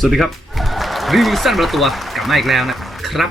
สวัสดีครับรีวิวสั้นประตัวกลับมาอีกแล้วนะครับ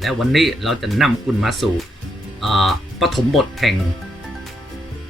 แล้ววันนี้เราจะนำคุณมาสู่ปฐมบทแห่ง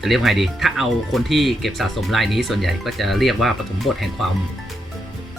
จะเรียกว่าไงดี ถ้าเอาคนที่เก็บสะสมลายนี้ส่วนใหญ่ก็จะเรียกว่าปฐมบทแห่งความ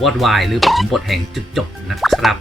วอดวาย หรือปฐมบทแห่งจุดจบนะครับ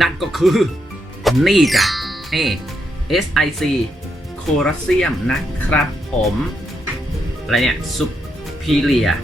นั่นก็คือนี่จ้ะนี่ SIC โคร s เซียมนะครับผม อะไรเนี่ย Superior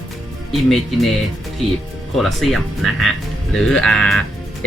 Imaginative Colosseum นะฮะ หรือ R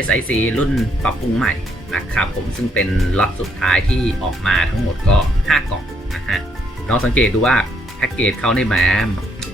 SIC รุ่นปรับปรุงใหม่นะครับผมซึ่งเป็นล็อตสุดท้ายที่ออกมาทั้งหมดก็ 5 กล่องนะฮะลองสังเกตดูว่าแพ็กเกจเขาในแหม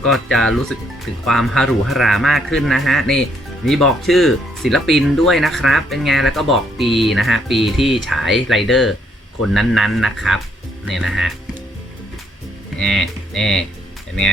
ก็จะรู้สึกถึงความฮารุฮารามากขึ้นนะฮะนี่มีบอกชื่อศิลปินด้วยนะครับ เป็นไงแล้วก็บอกปีนะฮะ ปีที่ฉายไรเดอร์คนนั้นๆนะครับเนี่ยนะฮะเน่เน่เห็นไง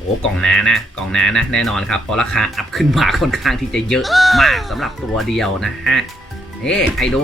โอ้กล่องน้านะกล่องน้านะแน่นอนครับเพราะราคาอัพขึ้นมาค่อนข้างที่จะเยอะมากสำหรับตัวเดียวนะฮะเอ้ไฮโด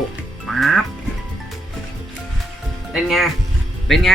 มาบเป็นไงเป็นไง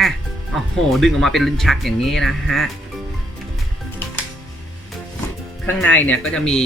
โอ้โหดึงออกมาเป็นลิ้นชักอย่างนี้นะฮะข้างในเนี่ยก็จะมี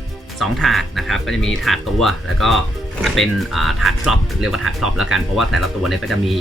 2 ถาดนะครับ ก็จะมีถาดตัวแล้วก็เป็นถาดฟลอปเรียกว่าถาดฟลอปแล้วกันเพราะว่าแต่ละตัวเนี่ยก็จะมี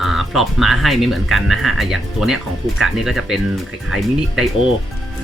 อ่าฟลอปมาให้ไม่เหมือนกันนะฮะ อย่างตัวเนี้ยของคูกะเนี่ยก็จะเป็นคล้ายๆมินิไดโอ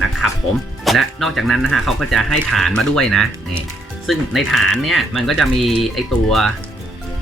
นะครับผม และนอกจากนั้นนะฮะเขาก็จะให้ฐานมาด้วยนะนี่ซึ่งในฐานเนี่ยมันก็จะมีไอตัว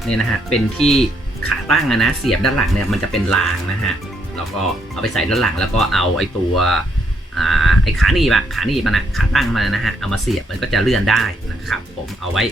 เนี่ยนะฮะเป็นที่ขาตั้งนะเสียบด้านหลังเนี่ยมันจะเป็นรางนะฮะแล้วก็เอาไปใส่ด้านหลังแล้วก็เอาไอตัวอไอขาหนีบอะขาหนีบมันนะขาตั้งมานะฮะเอามาเสียบมันก็จะเลื่อนได้นะครับผมเอาไว้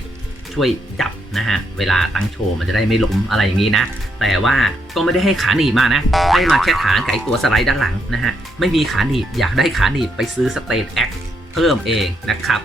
ช่วยจับ นะฮะเวลาตั้งโชว์มันจะได้ไม่ล้มอะไรอย่างนี้นะ แต่ว่าก็ไม่ได้ให้ขาหนีบมานะ ให้มาแค่ฐานกับไอตัวสไลด์ด้านหลังนะฮะไม่มีขาหนีบอยากได้ขาหนีบไปซื้อสเต t แอคเพิ่มเองนะครับ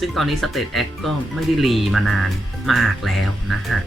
ซึ่งตอนนี้สเต t แอคก็ไม่ได้รีมานานมากแล้วนะฮะ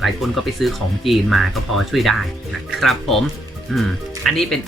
หลายคนก็ไปซื้อของจีนมาก็พอช่วยได้นะครับผม อืม อันนี้เป็น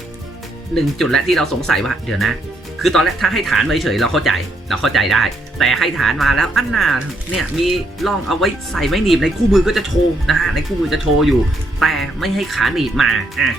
หนึ่งจุดและที่เราสงสัยว่า เดี๋ยวนะ คือตอนแรกถ้าให้ฐานมาเฉยเราเข้าใจ เราเข้าใจได้ แต่ให้ฐานมาแล้วอันนาเนี่ยมีร่องเอาไว้ใส่ไม้หนีบในคู่มือก็จะโชว์นะฮะในคู่มือจะโชว์อยู่ แต่ไม่ให้ขาหนีบมาอะ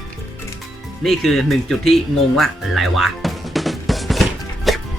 นี่คือหนึ่งจุดที่งงว่าอะไรวะ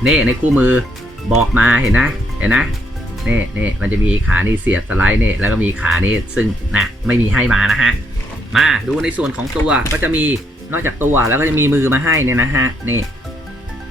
นี่ในคู่มือบอกมาเห็นนะเห็นนะนี่นี่มันจะมีขานี่เสียบสไลด์นี่แล้วก็มีขานี่ซึ่งนะไม่มีให้มานะฮะมาดูในส่วนของตัวก็จะมีนอกจากตัวแล้วก็จะมีมือมาให้เนี่ยนะฮะนี่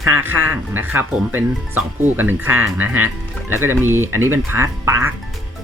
ห้าข้างนะครับผมเป็น 2 คู่กันหนึ่งข้างนะฮะ แล้วก็จะมีอันนี้เป็นพาร์ทปาร์ก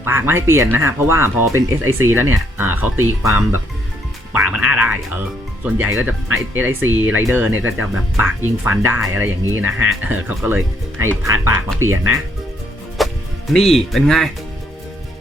ปากมาให้เปลี่ยนนะฮะ เพราะว่าพอเป็น SIC แล้วเนี่ยเขาตีความแบบปากมันอ้าได้เออส่วนใหญ่ก็จะ SIC Rider เนี่ยก็จะแบบปากยิงฟันได้อะไรอย่างนี้นะฮะเขาก็เลยให้พาร์ทปากมาเปลี่ยนนะ นี่เป็นไง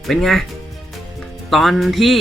เป็นไง ตอนที่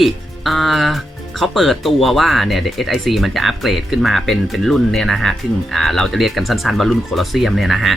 เขาเปิดตัวว่าเนี่ย SIC มันจะอัปเกรดขึ้นมาเป็นเป็นรุ่นเนี่ยนะฮะ ซึ่งเราจะเรียกกันสั้นๆว่ารุ่นโคลอเซียมเนี่ยนะฮะ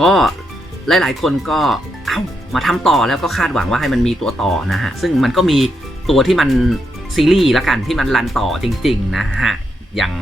ก็หลายๆคนก็เอ้ามาทำต่อแล้วก็คาดหวังว่าให้มันมีตัวต่อนะฮะ ซึ่งมันก็มีตัวที่มันซีรีส์ละกันที่มันรันต่อจริงๆนะฮะ อย่าง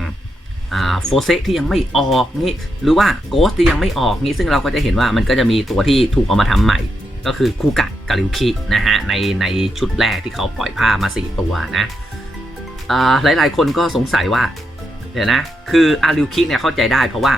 โฟเซที่ยังไม่ออกงี้หรือว่าโกสที่ยังไม่ออกงี้ซึ่งเราก็จะเห็นว่ามันก็จะมีตัวที่ถูกเอามาทำใหม่ ก็คือคูกะกาลิวคินะฮะในในชุดแรกที่เขาปล่อยภามา 4 ตัวนะอ่าหลายๆคนก็สงสัยว่าเดี๋ยวนะคืออาริวคิเนี่ยเข้าใจได้เพราะว่า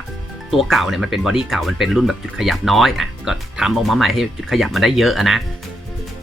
ตัวเก่าเนี่ยมันเป็นบอดี้เก่ามันเป็นรุ่นแบบจุดขยับน้อยอะก็ทำออกมาใหม่ให้จุดขยับมันได้เยอะอะนะ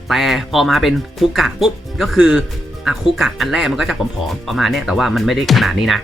แต่พอมาเป็นคูกะปุ๊บก็คืออะคูกะอันแรกมันก็จะผอมๆประมาณเนี้ยแต่ว่ามันไม่ได้ขนาดนี้นะ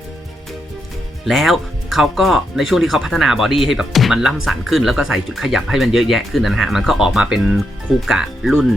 แล้ว เขาก็ในช่วงที่เขาพัฒนาบอดี้ให้แบบมันล่ำสันขึ้น แล้วก็ใส่จุดขยับให้มันเยอะแยะขึ้นนะฮะ มันก็ออกมาเป็นคูกะรุ่น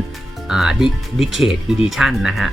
อ่าดิเคทอีดิชันนะฮะ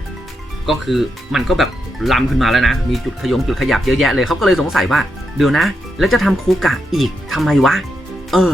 ก็คือมันก็แบบล้ำขึ้นมาแล้วนะ มีจุดขยงจุดขยับเยอะแยะเลยเขาก็เลยสงสัยว่าเดี๋ยวนะ แล้วจะทำคูกะอีกทำไมวะ เออ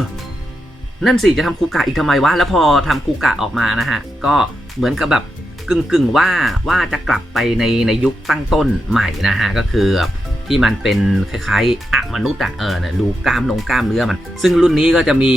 นั่นสิจะทำคูกะอีกทำไมวะ แล้วพอทำคูกะออกมานะฮะ ก็เหมือนกับแบบกึ่งกึ่งๆว่าว่าจะกลับไปในในยุคตั้งต้นใหม่นะฮะ ก็คือแบบ ที่มันเป็นคล้ายๆอะมนุษย์อะเออเนี่ยดูกล้ามนงกล้ามเนื้อมัน ซึ่งรุ่นนี้ก็จะมี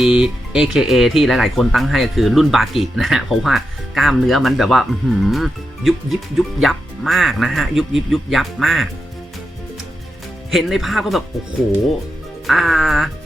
AKA ที่หลายๆ คนตั้งให้ก็คือรุ่นบากินะฮะเพราะว่ากล้ามเนื้อมันแบบว่าหือยุบยิบยุบยับมากนะฮะยุบยิบยุบยับมาก เห็นในภาพก็แบบโอ้โหอ่า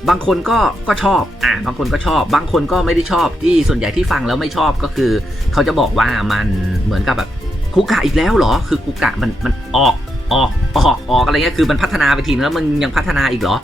บางคนก็ก็ชอบอ่าบางคนก็ชอบ บางคนก็ไม่ได้ชอบที่ส่วนใหญ่ที่ฟังแล้วไม่ชอบก็คือ เขาจะบอกว่ามันเหมือนกับแบบคุกะอีกแล้วเหรอ คือคุกะมันมันออกออก ออกออกอะไรเงี้ยคือมันพัฒนาไปทีนึงแล้วมันยังพัฒนาอีกเหรอ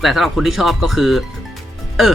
แต่สำหรับคนที่ชอบก็คือ เออ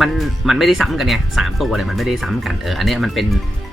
มันมันไม่ได้ซ้ำกันไงสามตัวเนี่ยมันไม่ได้ซ้ำกันเอออันเนี้ยมันเป็น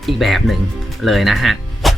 อีกแบบหนึ่งเลยนะฮะ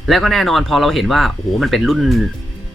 แล้วก็แน่นอนพอเราเห็นว่าโอ้โหมันเป็นรุ่น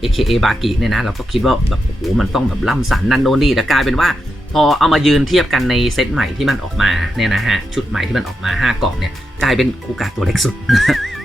AKA บากิเนี่ยนะเราก็คิดว่าแบบโอ้โหมันต้องแบบล่ำสันนันโนนี่แต่กลายเป็นว่า พอเอามายืนเทียบกันในเซตใหม่ที่มันออกมาเนี่ยนะฮะชุดใหม่ที่มันออกมา 5 กล่องเนี่ยกลายเป็นคูกาตัวเล็กสุด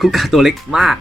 คูกาตัวเล็กมาก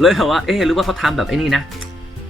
เลยแบบว่าเอ๊หรือว่าเขาทำแบบไอ้นี่นะ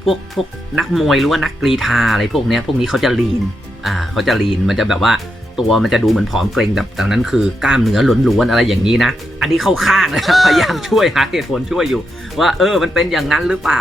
พวกพวกนักมวยหรือว่านักกรีธาอะไรพวกเนี้ยพวกนี้เขาจะลีนอ่าเขาจะลีนมันจะแบบว่าตัวมันจะดูเหมือนผอมเกรงแต่ดังนั้นคือกล้ามเนื้อหลวนๆอะไรอย่างนี้นะ อันนี้เข้าข้างนะครับพยายามช่วยหาเหตุผลช่วยอยู่ ว่าเออมันเป็นอย่างนั้นหรือเปล่า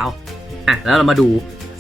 อะแล้วเรามาดู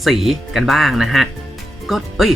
สีกันบ้างนะฮะก็เอ้ย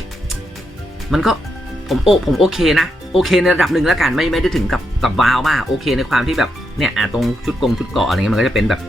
มันก็ผมโอผมโอเคนะโอเคในระดับหนึ่งแล้วกันไม่ไม่ได้ถึงกับกับว้าวมากโอเคในความที่แบบเนี่ยอะตรงชุดกงชุดเกาะอะไรเงี้ยมันก็จะเป็นแบบ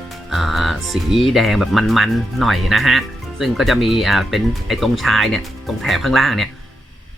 สีแดงแบบมันๆหน่อยนะฮะ ซึ่งก็จะมีอ่าเป็นไอ้ตรงชายเนี่ยตรงแถบข้างล่างเนี่ย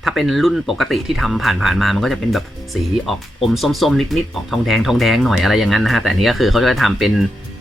ถ้าเป็นรุ่นปกติที่ทำผ่านๆมา มันก็จะเป็นแบบสีออกอมส้มๆนิดๆออกทองแดงทองแดงหน่อยอะไรอย่างนั้นนะฮะ แต่นี้ก็คือเขาจะทำเป็น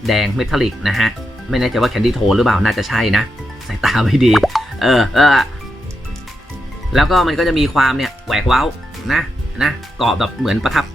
แดงเมทัลลิกนะฮะ ไม่แน่ใจว่าแคนดี้โทนหรือเปล่า น่าจะใช่นะ สายตาไม่ดี เออเออแล้วก็มันก็จะมีความเนี่ยแหวกเว้านะนะเกาะแบบเหมือนประทับ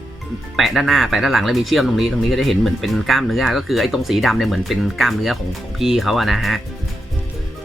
แปะด้านหน้าแปะด้านหลังแล้วมีเชื่อมตรงนี้ตรงนี้ก็จะเห็นเหมือนเป็นกล้ามเนื้อก็คือไอ้ตรงสีดำเนี่ยเหมือนเป็นกล้ามเนื้อของของพี่เขาอะนะฮะ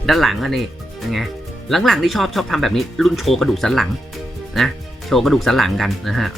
ด้านหลังอะนี่ยังไงหลังๆที่ชอบชอบทำแบบนี้ รุ่นโชว์กระดูกสันหลังนะโชว์กระดูกสันหลังกันนะฮะ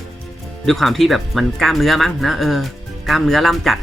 ด้วยความที่แบบมันกล้ามเนื้อมั้งนะเออกล้ามเนื้อล่ำจัด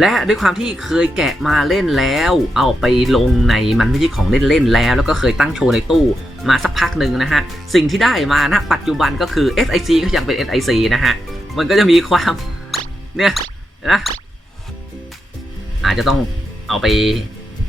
และด้วยความที่เคยแกะมาเล่นแล้ว เอาไปลงในมันไม่ใช่ของเล่นเล่นแล้ว แล้วก็เคยตั้งโชว์ในตู้มาสักพักหนึ่งนะฮะ สิ่งที่ได้มาณปัจจุบันก็คือ SIC ก็ยังเป็น SIC นะฮะ มันก็จะมีความเนี่ยนะอาจจะต้องเอาไป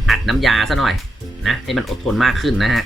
อัดน้ำยาซะหน่อยนะให้มันอดทนมากขึ้นนะฮะ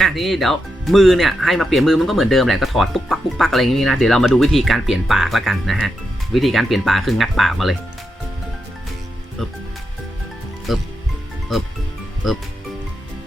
อะทีนี้เดี๋ยวมือเนี่ยให้มาเปลี่ยนมือมันก็เหมือนเดิมแหละก็ถอดปุ๊กปักปุ๊กปักอะไรอย่างนี้นะเดี๋ยวเรามาดูวิธีการเปลี่ยนปากและกันนะฮะวิธีการเปลี่ยนปากคืองัดปากมาเลย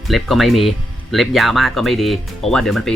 เล็บก็ไม่มี เล็บยาวมากก็ไม่ดี เพราะว่าเดี๋ยวมันไป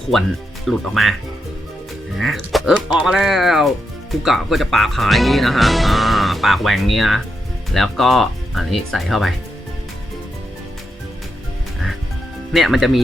ข่วนหลุดออกมา เอบออกมาแล้วคุกะก็จะปากขายอย่างนี้นะฮะอ่าปากแหว่งนี้นะแล้วก็อันนี้ใส่เข้าไปเนี่ยมันจะมี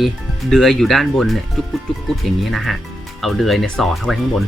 เดือยอยู่ด้านบนเนี่ยจุกกุดจุกกุดอย่างนี้นะฮะเอาเดือยเนี่ยสอดเข้าไปข้างบน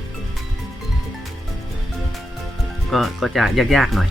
ก็ก็จะยากๆหน่อย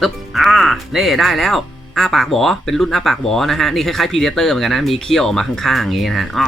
ตึ๊บอ่านี่ได้แล้วอ้าปากหวอเป็นรุ่นอ้าปากหวอนะฮะนี่คล้ายๆพีเดเตอร์เหมือนกันนะมีเขี้ยวออกมาข้างๆอย่างงี้นะฮะอ๋อ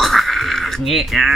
อย่า งงี้อ่า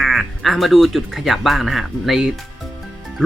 อะมาดูจุดขยับบ้างนะฮะใน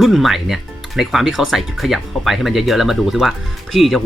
รุ่นใหม่เนี่ยในความที่เขาใส่จุดขยับเข้าไปให้มันเยอะๆแล้วมาดูซิว่าพี่จะ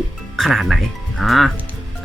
ขนาดไหนอ่า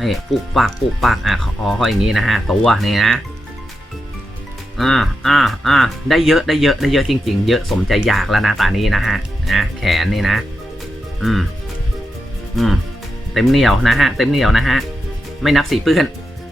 นี่ปุกปากปุกปากอะคอเขาอย่างงี้นะฮะตัวนี่นะอ่าอ่าอ่าได้เยอะได้เยอะได้เยอะจริง ๆ เยอะสมใจอยากแล้วนะตานี้นะฮะนะแขนนี่นะ อืม อืม เต็มเหนียวนะฮะ เต็มเหนียวนะฮะ ไม่นับสีเปื้อน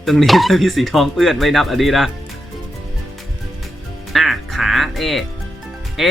ตรงนี้จะมีสีทองเปื้อนไม่นับอันนี้นะ เอ เอ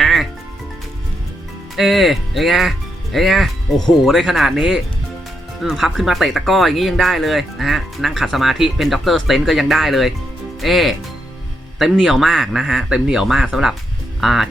อะเอยังไงยังไงโอ้โห ได้ขนาดนี้พับขึ้นมาเตะตะก้ออย่างนี้ยังได้เลยนะฮะ นั่งขัดสมาธิเป็นด็อกเตอร์สเตนก็ยังได้เลย เอเต็มเหนียวมากนะฮะ เต็มเหนียวมากสำหรับ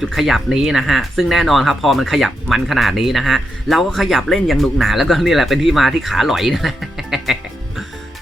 จุดขยับนี้นะฮะ ซึ่งแน่นอนครับพอมันขยับมันขนาดนี้นะฮะ เราก็ขยับเล่นอย่างหนุกหนาแล้วก็นี่แหละเป็นที่มาที่ขาหลอยนะ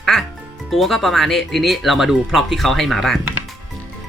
อะตัวก็ประมาณนี้ทีนี้เรามาดูพร็อพที่เขาให้มาบ้าง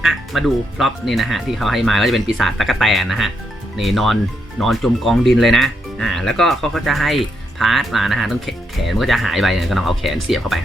อะมาดูพร็อพนี่นะฮะที่เขาให้มาก็จะเป็นปีศาจตะกะแตนนะฮะนี่นอนนอนจมกองดินเลยนะอ่าแล้วก็เขาก็จะให้พาร์ทมานะฮะต้องแขแขนมันก็จะหายไปเนี่ยก็ต้องเอาแขนเสียบเข้าไป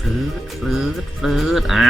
ฟืดฟืดฟืดอ่า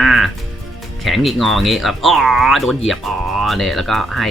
แขนหงิกงออย่างงี้แบบอ๋อโดนเหยียบอ๋อเนี่ยแล้วก็ให้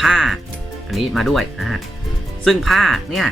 ผ้าอันนี้มาด้วยนะฮะซึ่งผ้าเนี่ย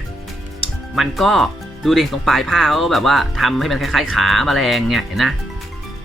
มันก็ดูดิตรงปลายผ้าเขาแบบว่าทำให้มันคล้ายๆขาแมลงเนี่ยเห็นนะ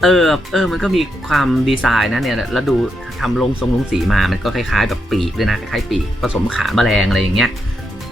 เออ เออ มันก็มีความดีไซน์นะเนี่ย แล้วดูทำลงทรงลงสีมา มันก็คล้ายๆ แบบปีกด้วยนะ คล้ายๆปีกผสมขาแมลงอะไรอย่างเงี้ย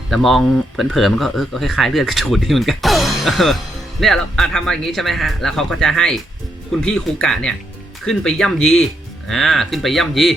แต่มองเผินๆมันก็เออ ก็คล้ายๆเลือดกระชูดนี่เหมือนกันเนี่ยเราทำมาอย่างนี้ใช่ไหมฮะ แล้วเขาก็จะให้คุณพี่ครูกะเนี่ย ขึ้นไปย่ำยี อ่า ขึ้นไปย่ำยี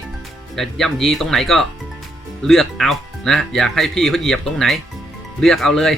จะย่ำยีตรงไหนก็เลือกเอา นะ อยากให้พี่เขาเหยียบตรงไหน เลือกเอาเลย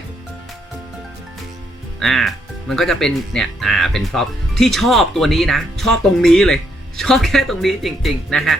อ่า มันก็จะเป็นเนี่ยอ่าเป็นพร็อพที่ชอบตัวนี้นะ ชอบตรงนี้เลย ชอบแค่ตรงนี้จริง ๆ นะฮะ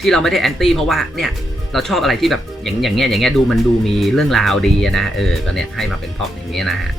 ที่เราไม่ได้แอนตี้เพราะว่าเนี่ยเราชอบอะไรที่แบบอย่างอย่างเงี้ยอย่างเงี้ยดูมันดูมีเรื่องราวดีนะเออก็เนี่ยให้มาเป็นพร็อพอย่างเงี้ยนะฮะ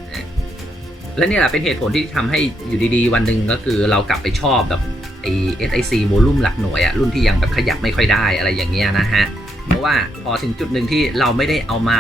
และเนี่ยแหละเป็นเหตุผลที่ทำให้อยู่ดีๆ วันหนึ่งก็คือเรากลับไปชอบแบบไอ SIC โวลุ่มหลักหน่วยอะรุ่นที่ยังแบบขยับไม่ค่อยได้อะไรอย่างเงี้ยนะฮะเพราะว่าพอถึงจุดหนึ่งที่เราไม่ได้เอามา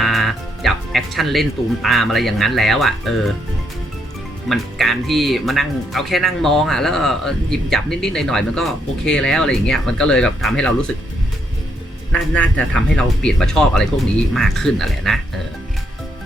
จับแอคชั่นเล่นตูมตามอะไรอย่างนั้นแล้วอะเออ มันการที่มานั่งเอาแค่นั่งมองอะแล้วหยิบจับนิดๆหน่อยๆมันก็โอเคแล้วอะไรอย่างเงี้ยมันก็เลยแบบทำให้เรารู้สึกน่าน่าจะทำให้เราเปลี่ยนมาชอบอะไรพวกนี้มากขึ้นอะไรนะเออ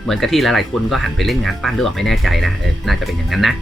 เหมือนกับที่หลายๆคนก็หันไปเล่นงานปั้นหรือเปล่าไม่แน่ใจนะเออน่าจะเป็นอย่างนั้นนะ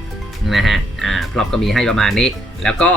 นะฮะอ่าพร็อพก็มีให้ประมาณนี้ แล้วก็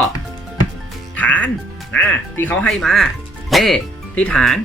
ฐานนะที่เขาให้มาเอ้ที่ฐาน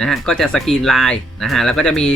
นะฮะก็จะสกรีนลายนะฮะแล้วก็จะมี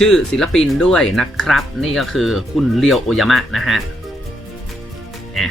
ชื่อศิลปินด้วยนะครับ นี่ก็คือคุณเรียวโอยามะนะฮะเนี่ย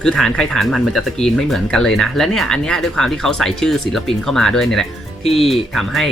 คือฐานใครฐานมันมันจะสกรีนไม่เหมือนกันเลยนะ และเนี่ยอันเนี้ยด้วยความที่เขาใส่ชื่อศิลปินเข้ามาด้วยเนี่ยแหละที่ทำให้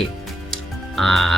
อ่า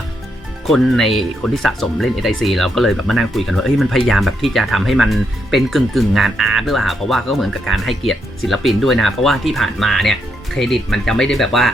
คนในคนที่สะสมเล่น SIC เราก็เลยแบบมานั่งคุยกันว่าเอ้ยมันพยายามแบบที่จะทำให้มันเป็นกึ่งกึ่งงานอาร์ตหรือเปล่าเพราะว่าก็เหมือนกับการให้เกียรติศิลปินด้วยนะ เพราะว่าที่ผ่านมาเนี่ยเครดิตมันจะไม่ได้แบบว่า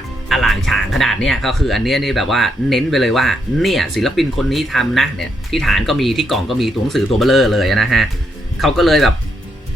างฉางขนาดเนี้ยก็คืออันเนี้ยนี่แบบว่าเน้นไปเลยว่าเนี่ยศิลปินคนนี้ทำนะเนี่ยที่ฐานก็มีที่กล่องก็มีตัวหนังสือตัวเบลเลอร์เลยนะฮะเขาก็เลยแบบ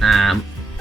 อ่า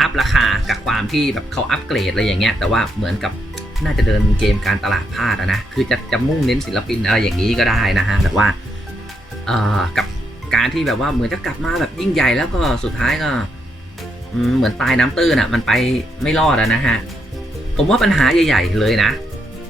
อัพราคากับความที่แบบเขาอัปเกรดอะไรอย่างเงี้ยแต่ว่าเหมือนกับน่าจะเดินเกมการตลาดพลาดนะคือจะจะมุ่งเน้นศิลปินอะไรอย่างนี้ก็ได้นะฮะแต่ว่าเอ่อกับการที่แบบว่าเหมือนจะกลับมาแบบยิ่งใหญ่แล้วก็สุดท้ายก็เหมือนตายน้ำตื้นอะ มันไปไม่รอดนะฮะผมว่าปัญหาใหญ่ ๆ เลยนะ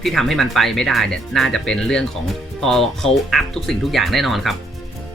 ที่ทำให้มันไปไม่ได้เนี่ยน่าจะเป็นเรื่องของพอเขาอัพทุกสิ่งทุกอย่างแน่นอนครับ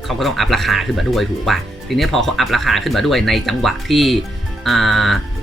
เขาก็ต้องอัพราคาขึ้นมาด้วยถูกป่ะทีนี้พอเขาอัพราคาขึ้นมาด้วยในจังหวะที่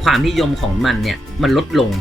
ความนิยมของมันเนี่ยมันลดลง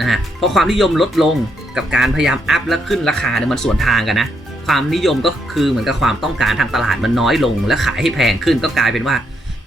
นะฮะพอความนิยมลดลงกับการพยายามอัพแล้วขึ้นราคาเนี่ยมันสวนทางกันนะความนิยมก็คือเหมือนกับความต้องการทางตลาดมันน้อยลง และขายให้แพงขึ้นก็กลายเป็นว่า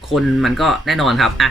คนมันก็แน่นอนครับอะ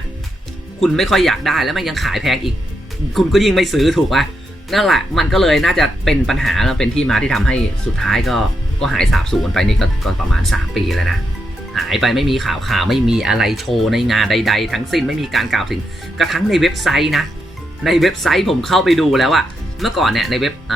คุณไม่ค่อยอยากได้แล้วมันยังขายแพงอีก คุณก็ยิ่งไม่ซื้อถูกไหม นั่นแหละมันก็เลยน่าจะเป็นปัญหาแล้วเป็นที่มาที่ทำให้สุดท้ายก็ก็หายสาบสูญไปนี่ก็กประมาณ 3 ปีแล้วนะหายไปไม่มีข่าวข่าวไม่มีอะไรโชว์ในงานใด ๆ ทั้งสิ้นไม่มีการกล่าวถึงกระทั่งในเว็บไซต์นะ ในเว็บไซต์ผมเข้าไปดูแล้วอะเมื่อก่อนเนี่ยในเว็บอ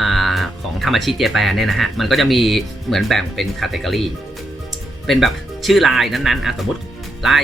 ของธรรมชิเจแปนเนี่ยนะฮะมันก็จะมีเหมือนแบ่งเป็นคาตเกอรีเป็นแบบชื่อลายนั้นๆอะสมมติลาย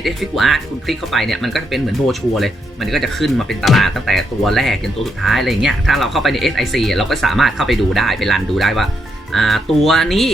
S S f i g u Art คุณคลิกเข้าไปเนี่ยมันก็จะเป็นเหมือนโบชัวเลย มันก็จะขึ้นมาเป็นตารางตั้งแต่ตัวแรกจนตัวสุดท้ายอะไรอย่างเงี้ยถ้าเราเข้าไปใน S I C เราก็สามารถเข้าไปดูได้ไปรันดูได้ว่าอ่าตัวนี้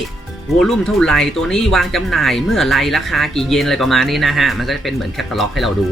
วอลุ่มเท่าไหร่ตัวนี้วางจำหน่ายเมื่อไรราคากี่เยนอะไรประมาณนี้นะฮะ มันก็จะเป็นเหมือนแคตตาล็อกให้เราดู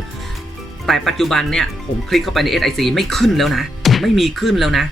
แต่ปัจจุบันเนี่ยผมคลิกเข้าไปใน SIC ไม่ขึ้นแล้วนะ ไม่มีขึ้นแล้วนะ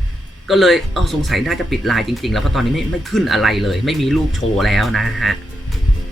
ก็เลยเออสงสัยน่าจะปิดไลน์จริง ๆ แล้วเพราะตอนนี้ไม่ไม่ขึ้นอะไรเลย ไม่มีรูปโชว์แล้วนะฮะ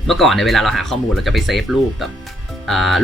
เมื่อก่อนในยเวลาเราหาข้อมูลเราจะไปเซฟรูปแบบ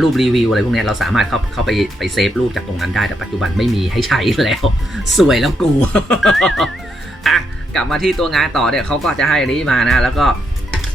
รูปรีวิวอะไรพวกนี้เราสามารถเข้าเข้าไปไปเซฟรูปจากตรงนั้นได้แต่ปัจจุบันไม่มีให้ใช้แล้ว สวยแล้วกูอะกลับมาที่ตัวงานต่อเนี่ยเขาก็จะให้อันนี้มานะ แล้วก็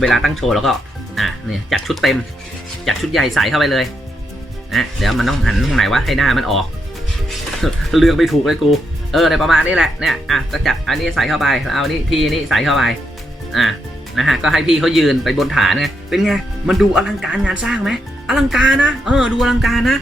เวลาตั้งโชว์แล้วก็อะเนี่ยจัดชุดเต็ม จัดชุดใหญ่ใส่เข้าไปเลยนะเดี๋ยวมันต้องหันตรงไหนวะให้หน้ามันออก เลือกไม่ถูกเลยกูเออในประมาณนี้แหละเนี่ยอะก็จัดอันนี้ใส่เข้าไปเอานี่พี่นี่ใส่เข้าไป อะ นะฮะก็ให้พี่เขายืนไปบนฐานไงเป็นไงมันดูอลังการงานสร้างไหมอลังการนะเออดูอลังการนะ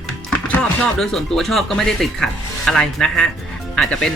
ชอบชอบโดยส่วนตัวชอบก็ไม่ได้ติดขัดอะไรนะฮะอาจจะเป็น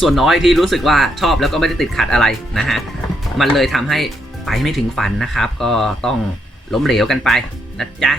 ส่วนน้อยที่รู้สึกว่าชอบแล้วก็ไม่ได้ติดขัดอะไรนะฮะมันเลยทำให้ไปไม่ถึงฝันนะครับ ก็ต้องล้มเหลวกันไปนะจ๊ะ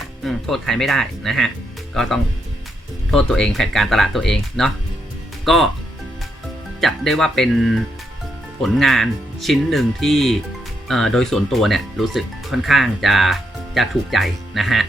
โทษใครไม่ได้นะฮะก็ต้องโทษตัวเองแผนการตลาดตัวเองเนาะก็จัดได้ว่าเป็นผลงานชิ้นหนึ่งที่ โดยส่วนตัวเนี่ยรู้สึกค่อนข้างจะจะถูกใจนะฮะ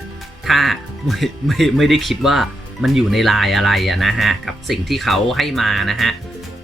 ถ้าไม่ไม่ไม่ได้คิดว่ามันอยู่ในลายอะไรอะนะฮะ กับสิ่งที่เขาให้มานะฮะ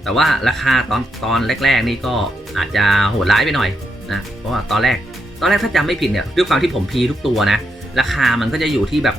แต่ว่าราคาตอนตอนแรก ๆ นี่ก็อาจจะโหดร้ายไปหน่อยนะเพราะว่าตอนแรกตอนแรกถ้าจำไม่ผิดเนี่ยด้วยความที่ผมพีทุกตัวนะ ราคามันก็จะอยู่ที่แบบ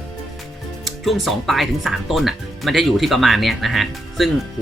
ช่วง 2 ปลายถึง 3 ต้นอะ มันจะอยู่ที่ประมาณเนี้ยนะฮะ ซึ่งโห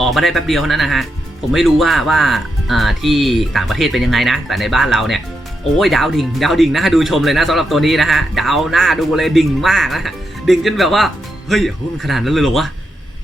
ออกมาได้แป๊บเดียวเท่านั้นนะฮะ ผมไม่รู้ว่าว่า ที่ต่างประเทศเป็นยังไงนะ แต่ในบ้านเราเนี่ยโอ้ยดาวดิ่งดาวดิ่งนะดูชมเลยนะสำหรับตัวนี้นะฮะดาวหน้าดูเลยดิ่งมากนะฮะดิ่งจนแบบว่าเฮ้ยโหมันขนาดนั้นเลยเหรอวะ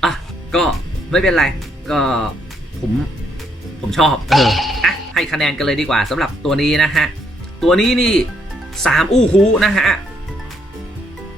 อะก็ไม่เป็นไรก็ผมผมชอบเอออะให้คะแนนกันเลยดีกว่าสำหรับตัวนี้นะฮะตัวนี้นี่สามอู้หูนะฮะ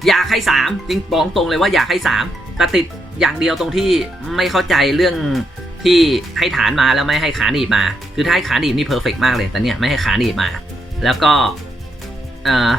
อยากให้สามจริงบอกตรงเลยว่าอยากให้สามแต่ติดอย่างเดียวตรงที่ไม่เข้าใจเรื่อง ที่ให้ฐานมาแล้วไม่ให้ขาหนีบมา คือถ้าให้ขาหนีบนี่เพอร์เฟกมากเลย แต่เนี่ยไม่ให้ขาหนีบมา แล้วก็เอ่อ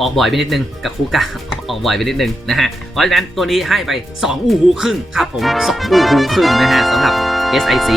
ออกบ่อยไปนิดนึงกับคูก้าออกบ่อยไปนิดนึงนะฮะ เพราะฉะนั้นตัวนี้ให้ไป 2 อูฮูครึ่งครับผม 2 อูฮูครึ่งนะฮะสำหรับ SIC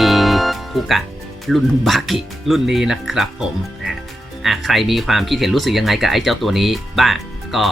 คูก้ารุ่นบากิรุ่นนี้นะครับผมอะอะใครมีความคิดเห็นรู้สึกยังไงกับไอ้เจ้าตัวนี้บ้างก็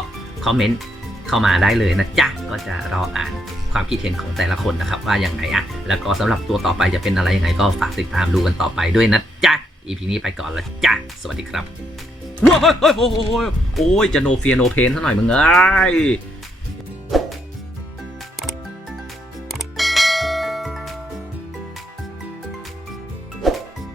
คอมเมนต์ เข้ามาได้เลยนะจ๊ะก็จะรออ่านความคิดเห็นของแต่ละคนนะครับ ว่าอย่างไงอะแล้วก็สำหรับตัวต่อไปจะเป็นอะไรยังไงก็ฝากติดตามดูกันต่อไปด้วยนะจ๊ะอีพีนี้ไปก่อนละจ้ะสวัสดีครับว้าวเฮ้ยเฮ้ยโอ้ยโอ้ยโอ้ยจะโนเฟียโนเพนซะหน่อยมึงเอ้ย